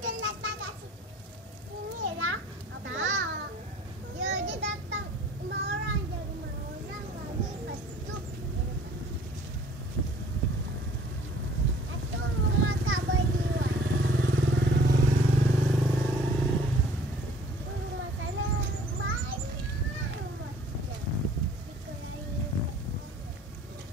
跟老爸一起，你呢？